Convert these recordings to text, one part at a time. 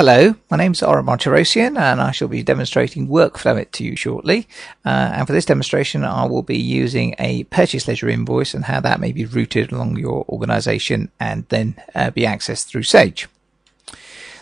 Hello, my name is Ora Martirosyan and I shall be demonstrating WorkFlow-IT to you shortly. Uh, and for this demonstration, I will be using a purchase ledger invoice and how that may be routed along your organization and then uh, be accessed through Sage.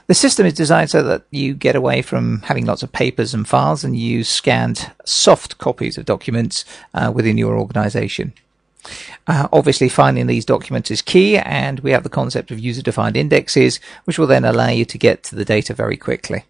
The system is designed so that you get away from having lots of papers and files and use scanned soft copies of documents uh, within your organization. Uh, obviously, finding these documents is key, and we have the concept of user defined indexes, which will then allow you to get to the data very quickly.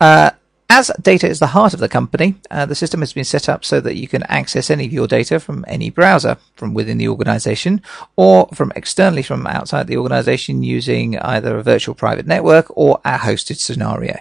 Uh, as data is the heart of the company, uh, the system has been set up so that you can access any of your data from any browser from within the organization or from externally from outside the organization using either a virtual private network or a hosted scenario.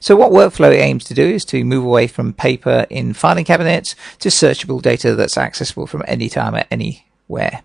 So what Workflow aims to do is to move away from paper in filing cabinets to searchable data that's accessible from any time at anywhere.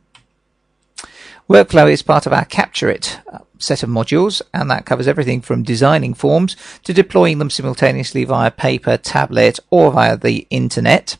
Workflow is part of our Capture It uh, set of modules, and that covers everything from designing forms to deploying them simultaneously via paper, tablet, or via the internet.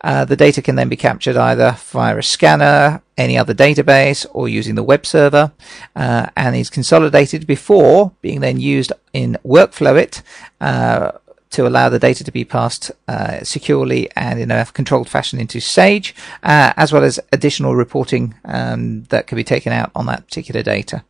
Uh, the data can then be captured either via a scanner, any other database, or using the web server, uh, and is consolidated before being then used in WorkFlow-IT uh, to allow the data to be passed uh, securely and in a controlled fashion into Sage, uh, as well as additional reporting um, that can be taken out on that particular data.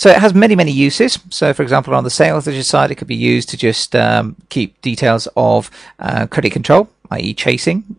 So it has many, many uses. So, for example, on the sales ledger side, it could be used to just um, keep details of uh, credit control, i.e., chasing.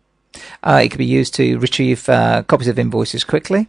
Uh, it could be used to retrieve uh, copies of invoices quickly.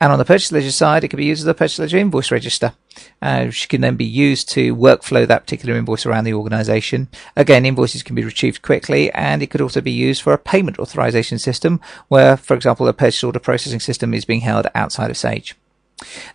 And on the purchase ledger side, it could be used as a purchase ledger invoice register, uh, which can then be used to workflow that particular invoice around the organization. Again, invoices can be retrieved quickly, and it could also be used for a payment authorization system where, for example, a purchase order processing system is being held outside of Sage.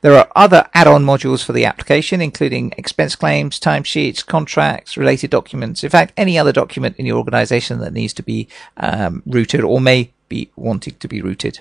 There are other add-on modules for the application, including expense claims, timesheets, contracts, related documents. In fact, any other document in your organization that needs to be um, routed or may be wanting to be routed.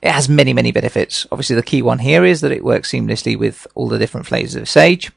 It has many, many benefits. Obviously, the key one here is that it works seamlessly with all the different flavors of Sage.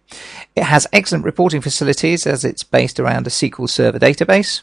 It has excellent reporting facilities as it's based around a SQL Server database.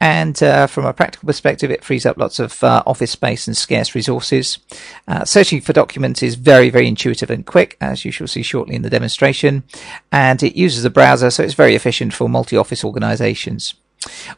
And uh, from a practical perspective, it frees up lots of uh, office space and scarce resources. Uh, searching for documents is very, very intuitive and quick, as you shall see shortly in the demonstration. And it uses a browser, so it's very efficient for multi-office organizations.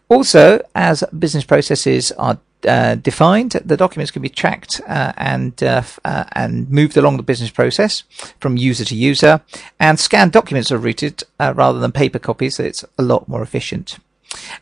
Also, as business processes are uh, defined, the documents can be tracked uh, and uh, uh, and moved along the business process from user to user, and scanned documents are routed uh, rather than paper copies, so it's a lot more efficient.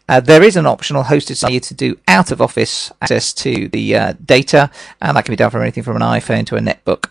There is an optional hosted site to do out of office access to the data, and that can be done from anything from an iPhone to a netbook.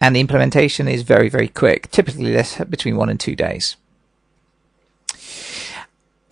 And the implementation is very, very quick, typically less between one and two days.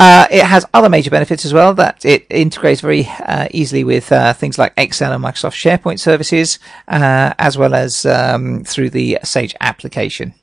Uh, it has other major benefits as well that it integrates very uh, easily with uh, things like Excel and Microsoft SharePoint services, uh, as well as um, through the Sage application.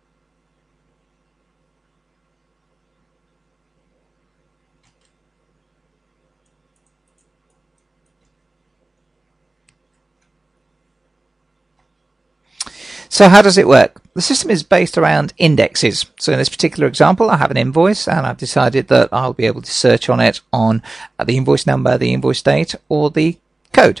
So how does it work? The system is based around indexes. So in this particular example, I have an invoice and I've decided that I'll be able to search on it on the invoice number, the invoice date, or the code.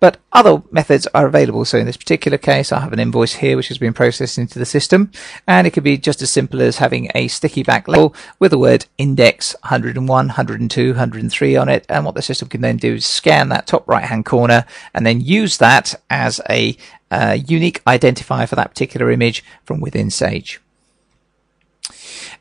But other methods are available. So in this particular case, I have an invoice here which has been processed into the system, and it could be just as simple as having a sticky back label with the word index 101, 102, 103 on it. And what the system can then do is scan that top right hand corner and then use that as a uh, unique identifier for that particular image from within Sage.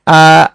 Uh,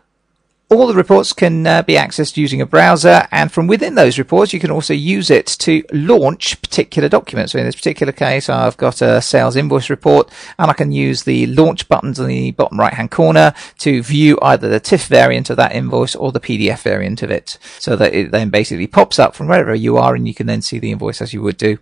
all the reports can uh, be accessed using a browser, and from within those reports, you can also use it to launch particular documents. So, in this particular case, I've got a sales invoice report, and I can use the launch buttons on the bottom right hand corner to view either the TIFF variant of that invoice or the PDF variant of it, so that it then basically pops up from wherever you are, and you can then see the invoice as you would do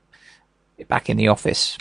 back in the office.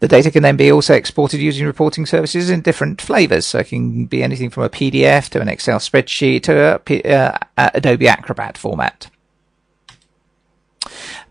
The data can then be also exported using reporting services in different flavors. So it can be anything from a PDF to an Excel spreadsheet to a, uh, Adobe Acrobat format.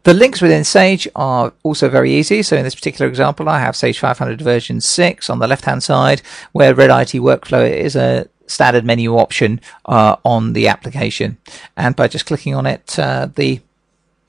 The links within Sage are also very easy. So in this particular example, I have Sage 500 version 6 on the left-hand side, where Red IT Workflow is a standard menu option uh, on the application. And by just clicking on it, uh, the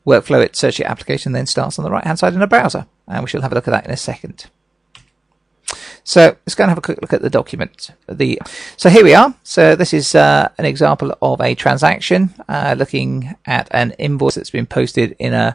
WorkFlow-IT Search It application then starts on the right-hand side in a browser. And we shall have a look at that in a second. So let's go and have a quick look at the document. The so here we are. So this is uh, an example of a transaction uh, looking at an invoice that's been posted in a,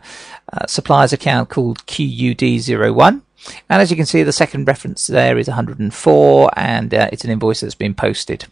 a supplier's account called QUD01. And as you can see, the second reference there is 104, and uh, it's an invoice that's been posted.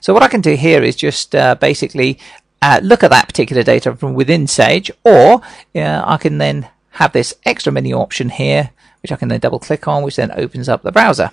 So what I can do here is just uh, basically uh, look at that particular data from within Sage, or uh, I can then have this extra menu option here, which I can then double click on, which then opens up the browser.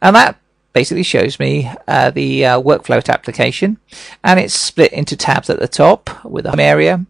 And that basically shows me uh, the uh, workflow application and it's split into tabs at the top with a home area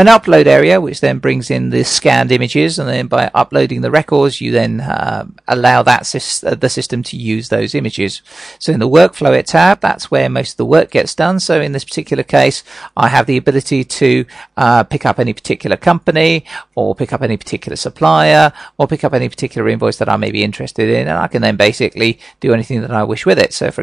an upload area which then brings in the scanned images and then by uploading the records you then uh, allow that uh, the system to use those images. So in the workflow it tab that's where most of the work gets done. So in this particular case I have the ability to uh, pick up any particular company or pick up any particular supplier or pick up any particular invoice that I may be interested in and I can then basically do anything that I wish with it. So for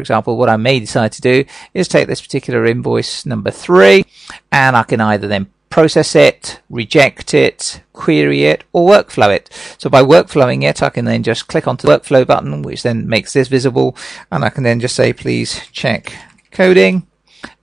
example what I may decide to do is take this particular invoice number three and I can either then process it, reject it, query it, or workflow it. So by workflowing it, I can then just click onto the workflow button, which then makes this visible, and I can then just say, please check coding,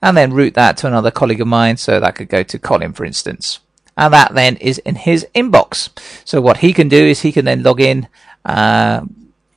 and then route that to another colleague of mine, so that could go to Colin, for instance. And that then is in his inbox. So what he can do is he can then log in, uh,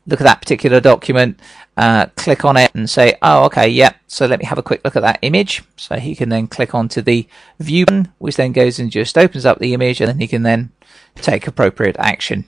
look at that particular document, uh, click on it and say, oh, okay. Yeah. So let me have a quick look at that image. So he can then click onto the view button, which then goes and just opens up the image and then he can then take appropriate action.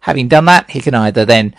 Having done that, he can either then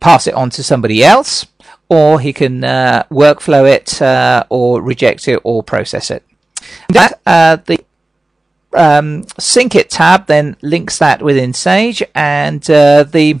pass it on to somebody else or he can uh, workflow it uh, or reject it or process it. That, uh, the um, sync it tab then links that within Sage and uh, the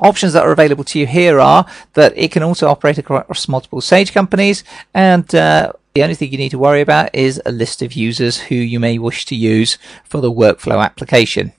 Options that are available to you here are that it can also operate across multiple Sage companies, and uh, the only thing you need to worry about is a list of users who you may wish to use for the workflow application.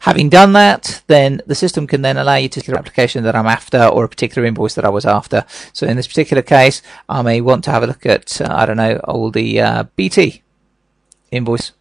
Having done that, then the system can then allow you to an application that I'm after or a particular invoice that I was after. So in this particular case, I may want to have a look at, uh, I don't know, all the uh, BT invoice,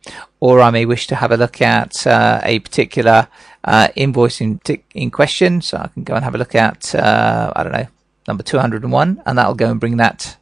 or I may wish to have a look at uh, a particular uh, invoice in, in question. So I can go and have a look at, uh, I don't know, number 201, and that'll go and bring that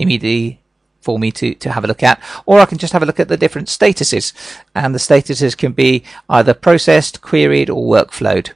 immediately for me to, to have a look at. Or I can just have a look at the different statuses, and the statuses can be either processed, queried, or workflowed.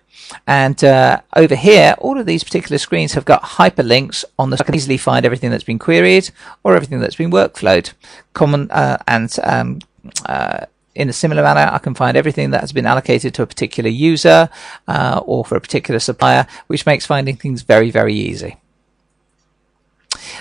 And uh, over here, all of these particular screens have got hyperlinks on the. I can easily find everything that's been queried or everything that's been workflowed. Common uh, and um, uh, in a similar manner, I can find everything that has been allocated to a particular user uh, or for a particular supplier, which makes finding things very, very easy.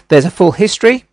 There's a full history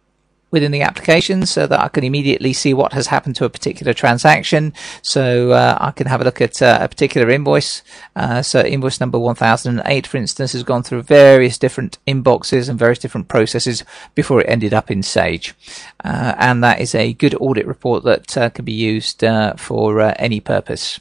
within the application so that I can immediately see what has happened to a particular transaction. So uh, I can have a look at uh, a particular invoice. Uh, so invoice number 1008, for instance, has gone through various different inboxes and various different processes before it ended up in Sage. Uh, and that is a good audit report that uh, can be used uh, for any purpose.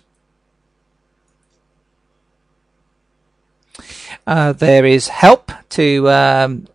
there is help to um,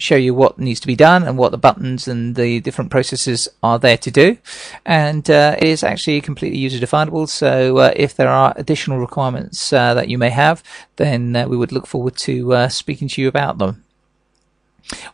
show you what needs to be done and what the buttons and the different processes are there to do. And uh, it is actually completely user definable. So uh, if there are additional requirements uh, that you may have, then uh, we would look forward to uh, speaking to you about them.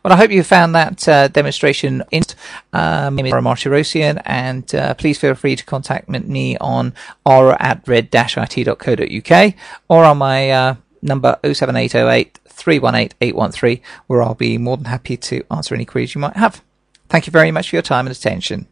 Well, I hope you found that uh, demonstration interesting. Um, my name is Martirosyan, and uh, please feel free to contact me on aura at red-it.co.uk or on my uh, number 07808 318 813, where I'll be more than happy to answer any queries you might have. Thank you very much for your time and attention.